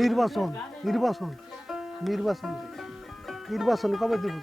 নির্বাচন নির্বাচন নির্বাচন। নির্বাচন কবে দিব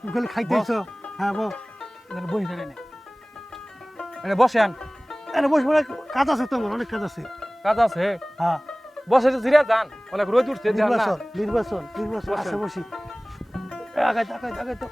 তুমি খালি খাইতেছ হ্যাঁ বসে। থাকে না এখানে বসেন আরে বসবো না কাজ আছে তোমার অনেক কাজ আছে। কাজ আছে? হ্যাঁ। বসে তো জিরা যান। অনেক রোদ উঠছে নির্বাচন নির্বাচন নির্বাচন আছে বসি। আগাই আগাই আগাই তো।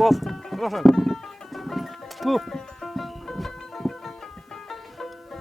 বস বসেন।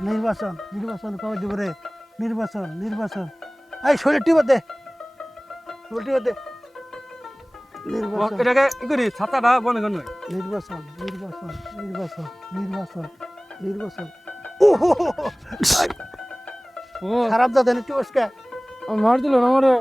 নির্বাচন নির্বাচন কবে দিব রে? নির্বাচন নির্বাচন। এই শরীর টিবার দে। শরীর টিবার দে। নির্বাচন। এটাকে ই করি? ছাতাটা বন্ধ করুন নির্বাচন নির্বাচন নির্বাচন নির্বাচন নির্বাচন। ও খারাপ দাদা নিতে বসকে। মার দিল না আমারে।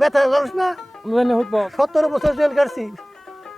ব্যথা জানিস না? মেনে হইব সতেরো বছর জেল কাটছি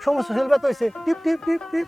সমস্ত জেল ব্যথা হয়েছে টিপ টিপ টিপ টিপ।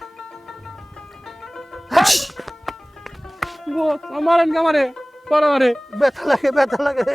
বস আমারেন কামারে পড়া মারে। ব্যথা লাগে ব্যথা লাগে।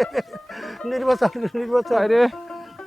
নির্বাচন নির্বাচন। আরে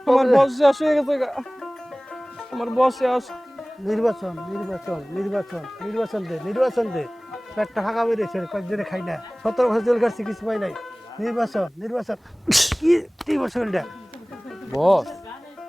আমার বস শেষ হয়ে গেছে আমার বস শেষ। নির্বাচন নির্বাচন নির্বাচন নির্বাচন দে নির্বাচন দে। পেটটা ফাঁকা বেরিয়েছে কয়েকদিনে খাই না। সতেরো বছর জেল কাটছি কিছু পাই নাই। নির্বাচন নির্বাচন। কি বছর এটা? বস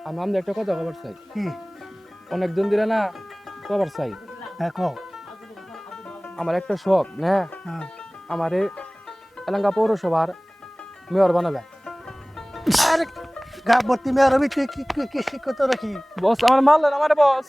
আমি আমি একটা কথা খবর চাই। কি? অনেক দিন দিলে না খবর চাই। হ্যাঁ কও। আমার একটা শখ হ্যাঁ। আমারে এলাঙ্গা পৌরসভার মেয়র বানাবে। আরে গা ভর্তি মেয়ের আমি তুই কি কি- রাখি বস আমার মারলেন আমার বস।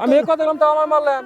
আমি কথা বললাম তো আমার মারলেন।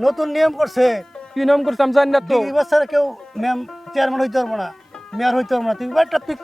নতুন নিয়ম করছে। কি করছি আমি জানি না তো। ডিগ্রি বছরে কেউ ম্যাম চেয়ারম্যান হইতে পারব না মেয়র হইতে পারব না। তুই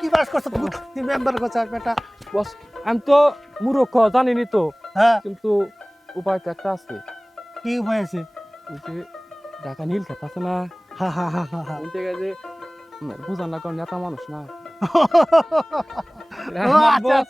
কি পাস করছ? তুই মেম্বার করছ বস আমি তো মূর্খ জানিনি তো। হ্যাঁ। কিন্তু উপায় তো একটা আছে। কি উপায় আছে? ঢাকা নীল খেত আছে না? জায়গায় যে বুঝান না কারণ নেতা মানুষ না। আচ্ছা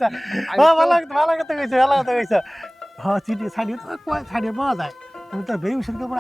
হ্যাঁ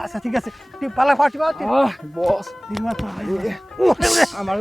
আচ্ছা ঠিক আছে তুই পালা বস। আমার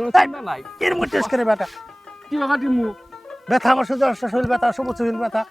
এর মধ্যে করে বেটা। কি ব্যথা আমার সোজা শরীর ব্যথা সবুজ শরীর ব্যথা।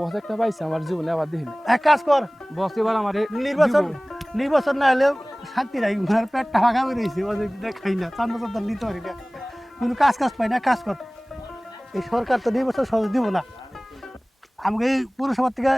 বস একটা পাইছে আমার জীবনে আবার দেখিনি এক কাজ কর। বস এবার আমারে নির্বাচন নির্বাচন না হলে শান্তি নাই ঘর পেটটা ফাঁকা বেরিয়েছে ওদের খাই না চান্দা চান্দা নিতে পারি না। কিন্তু কাজ কাজ পাই না কাজ কর। এই সরকার তো নির্বাচন সহজ দিব না। আমাকে এই পৌরসভার থেকে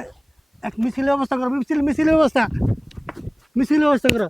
এক মিছিলের ব্যবস্থা করো মিছিল মিছিলের ব্যবস্থা। মিছিলের ব্যবস্থা করো।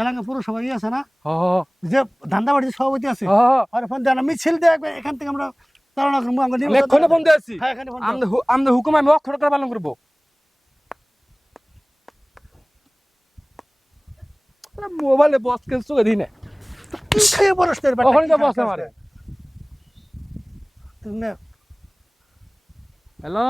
এলাকা পৌরসভা ইয়ে আছে না? যে ধান্দা বাড়িতে সভাপতি আছে। আর ফোন দেয় না মিছিল দেয় এখান থেকে আমরা আমরা হ্যাঁ হুকুম আমি অক্ষর করে পালন করব। মোবাইলে বস কে চোখে দিই না। কি খেয়ে বরস তোর বেটা, ওখানে কি তো খাস বসে খাস আমারে। হ্যালো?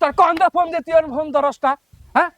তোর কোন দা ফোন দিতি আর ফোন দরসটা হ্যাঁ?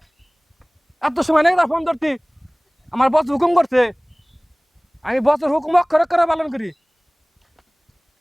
এত সময় নেই ফোন ধরতি। আমার বস হুকুম করছে। আমি বসের হুকুম অক্ষর করে পালন করি।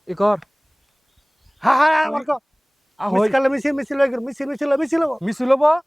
ই কর। হ্যাঁ হ্যাঁ আমার কো আহই মিসকালে মিছিল মিছিল হয়ে গেল মিছিল মিছিল মিছিল। হব? লব হব।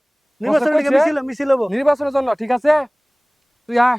লব নির্বাচনের জন্য ঠিক আছে? তুই আয়।